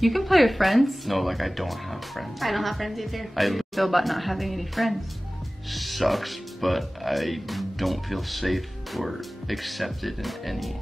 You can play with friends. No, like I don't have friends. I don't have friends either. I Feel about not having any friends. sucks, but I don't feel safe or accepted in any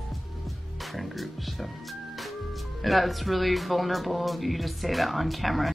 friend groups. So Yeah. That's really vulnerable of you to say that on camera.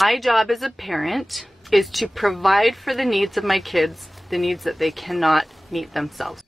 My job as a parent is to provide for the needs of my kids, the needs that they cannot meet themselves.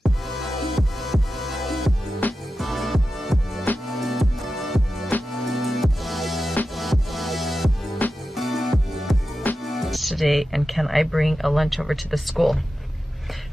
today and can I bring a lunch over to the school?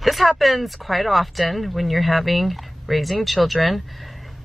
This happens quite often when you're having raising children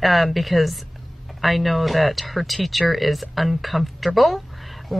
um, because I know that her teacher is uncomfortable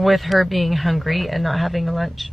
with her being hungry and not having a lunch.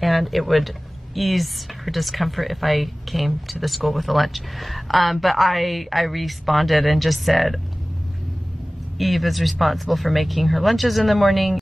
And it would ease her discomfort if I came to the school with a lunch. Um, but I, I responded and just said, Eve is responsible for making her lunches in the morning.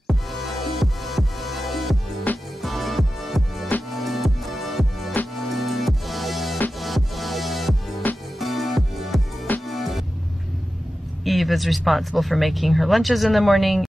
Is responsible for making her lunches in the morning.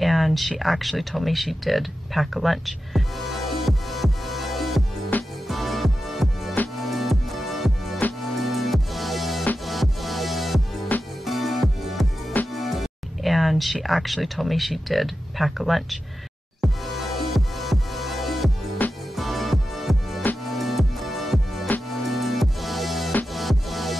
and she actually told me she did pack a lunch. Actually told me she did pack a lunch.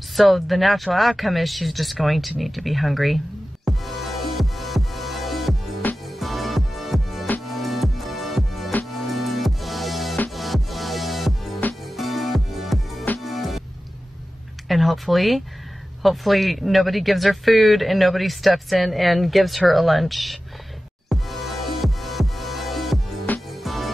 So the natural outcome is she's just going to need to be hungry. And hopefully, hopefully nobody gives her food and nobody steps in and gives her a lunch.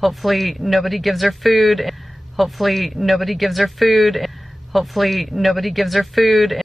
Hopefully nobody gives her food. Hopefully nobody gives her food. Hopefully nobody gives her food.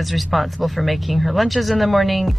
Is responsible for making her lunches in the morning.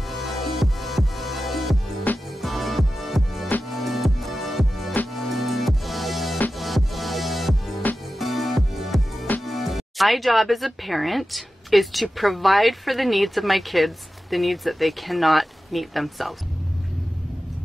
My job as a parent is to provide for the needs of my kids, the needs that they cannot meet themselves.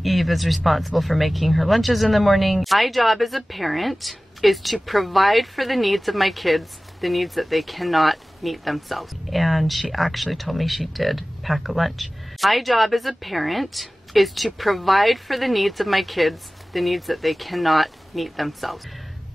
Eve is responsible for making her lunches in the morning. My job as a parent is to provide for the needs of my kids, the needs that they cannot meet themselves. And she actually told me she did pack a lunch. My job as a parent is to provide for the needs of my kids, the needs that they cannot meet themselves.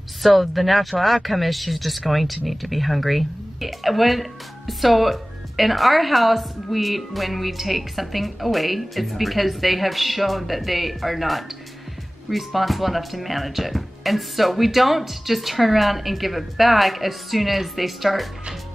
So the natural outcome is she's just going to need to be hungry. when so in our house we when we take something away it's because they have shown that they are not responsible enough to manage it and so we don't just turn around and give it back as soon as they start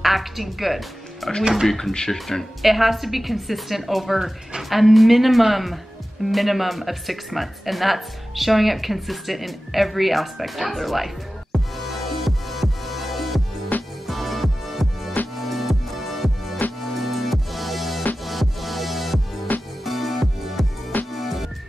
acting good I We- should be consistent. it has to be consistent over a minimum minimum of six months and that's showing up consistent in every aspect of their life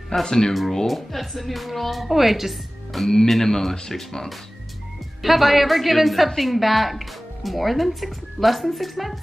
That's a new rule. That's a new rule. oh wait just A minimum of six months. Have I ever given something back more than six, less than six months?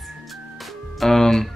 Um,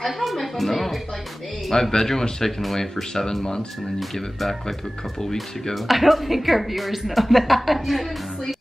I've had my phone No. for like a day. my bedroom was taken away for seven months, and then you give it back like a couple weeks ago. I don't think our viewers know that. You would sleep.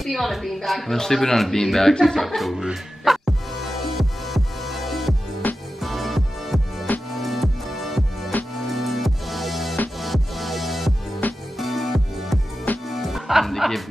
Sleeping on a beanbag. I've been sleeping on a beanbag since October.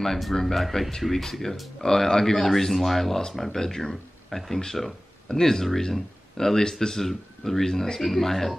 My room back like two weeks ago. Oh, I'll give you the reason why I lost my bedroom. I think so. I think this is the reason. At least this is the reason that's been in my head.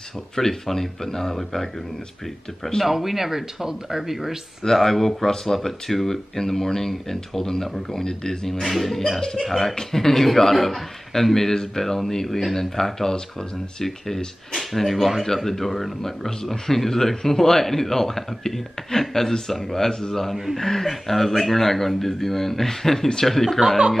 It's pretty funny, but now that I look back, I mean, it's pretty depressing. No, we never told our viewers. That I woke Russell up at two in the morning and told him that we're going to Disneyland and he has to pack. and he got up and made his bed all neatly and then packed all his clothes in a suitcase. And then he walked out the door and I'm like, Russell, he was like, what? And he's all happy. Has his sunglasses on. And I was like, we're not going to Disneyland. And he started crying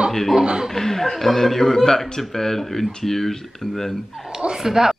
and hitting me. And then he went back to bed in tears and then So that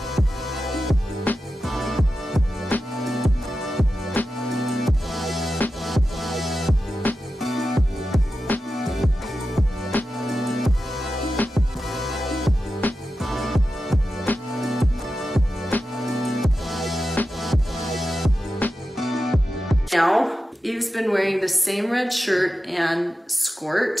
been wearing the same red shirt and skirt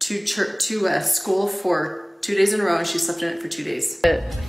to church, to uh, school for two days in a row, and she slept in it for two days.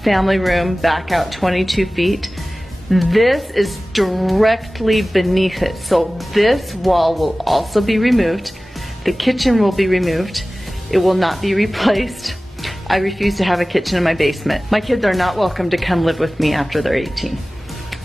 Family room back out 22 feet. This is directly beneath it, so this wall will also be removed. The kitchen will be removed. It will not be replaced. I refuse to have a kitchen in my basement. My kids are not welcome to come live with me after they're 18.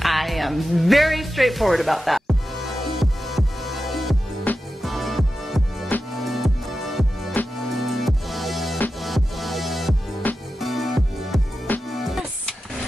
I am very straightforward about that.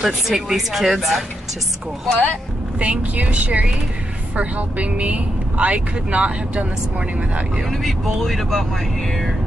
Let's take these kids to school. What? Thank you, Shari, for helping me. I could not have done this morning without you. I'm gonna be bullied about my hair.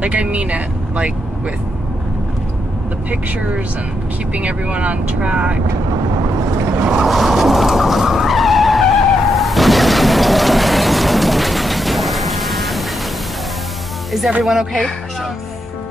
Like, I mean it. Like, with the pictures and keeping everyone on track. Is everyone okay?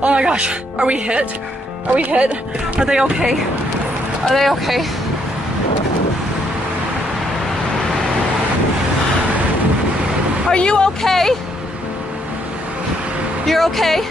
Oh my gosh, are we hit? Are we hit? Are they okay? Are they okay? Are you okay? You're okay?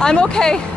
I'm okay.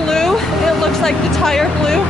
Tire blew. It looks like the tire blew.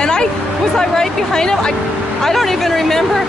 And I was I right behind him? I I don't even remember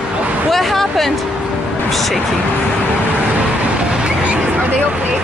what happened. I'm shaking. Are they okay?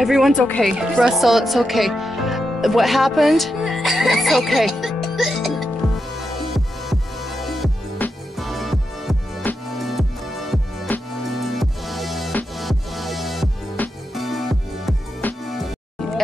Everyone's okay. Russell, it's okay. What happened? It's okay.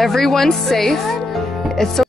Everyone's safe. It's so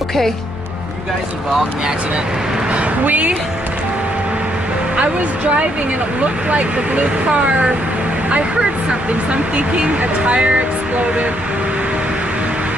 okay. Were you guys involved in the accident? We, I was driving and it looked like the blue car, I heard something, so I'm thinking a tire exploded.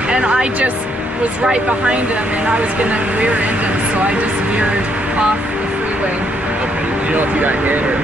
And I just was right behind him and I was gonna rear end him, so I just veered off the freeway. Okay. Do you know if you got hit or?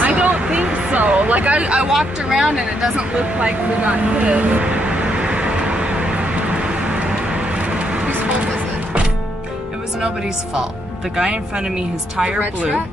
I don't think so. Like I, I walked around and it doesn't look like we got hit. Whose fault was it? Was nobody's fault. The guy in front of me, his tire Red blew. truck?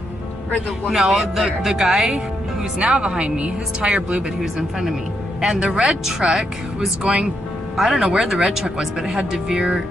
Or the one way No, up the there? the guy who's now behind me, his tire blew, but he was in front of me. And the red truck was going. I don't know where the red truck was, but it had to veer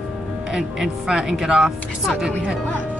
in, in front and get off, I so thought it didn't going hit. left.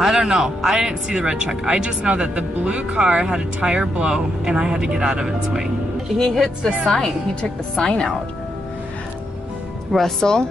I don't know. I didn't see the red truck. I just know that the blue car had a tire blow, and I had to get out of its way. He hits the sign. He took the sign out. Russell.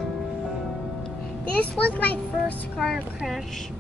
This was my first car crash.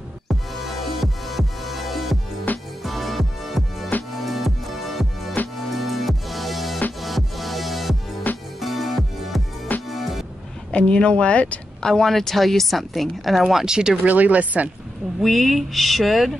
And you know what? I want to tell you something, and I want you to really listen. We should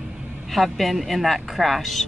have been in that crash.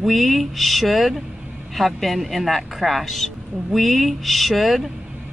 We should have been in that crash. We should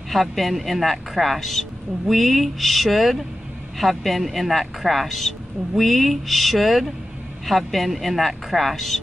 have been in that crash. We should have been in that crash. We should have been in that crash.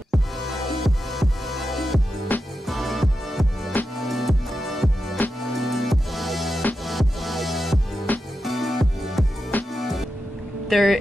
There,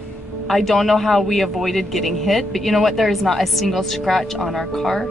I don't know how we avoided getting hit, but you know what? There is not a single scratch on our car.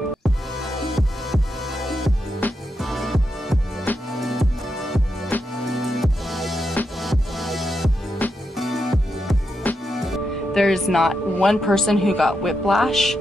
There's not one person who got whiplash.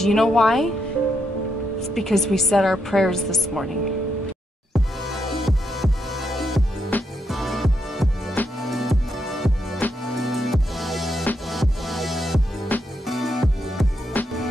Do you know why? It's because we said our prayers this morning.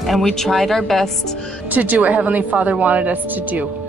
And we tried our best to do what Heavenly Father wanted us to do.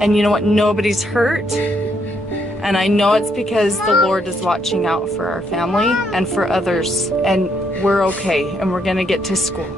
And you know what? Nobody's hurt. And I know it's because the Lord is watching out for our family and for others. And we're okay. And we're going to get to school.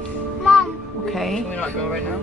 Mom, Okay? Can we not go right now?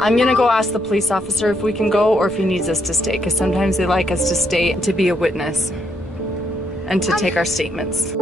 I'm going to go ask the police officer if we can go or if he needs us to stay. Because sometimes they like us to stay to be a witness and to um, take our statements.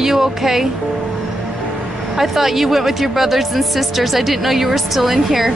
You okay? I thought you went with your brothers and sisters. I didn't know you were still in here.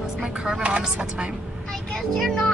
How's my car been on this whole time? I guess you're not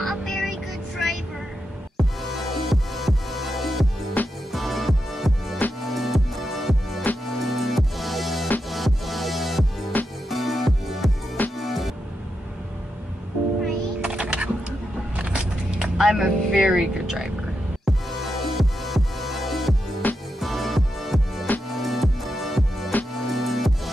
very good driver.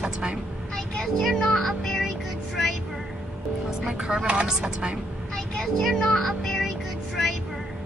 Car been on this whole time? I guess you're not a very good driver. How's my car been on this whole time? I guess you're not a very good driver.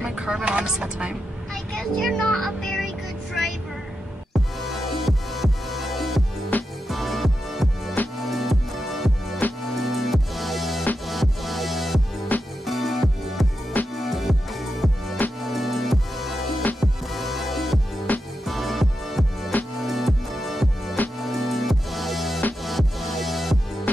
My car been on this whole time? I guess you're not a very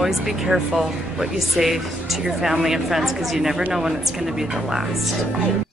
always be careful what you say to your family and friends because you never know when it's going to be the last.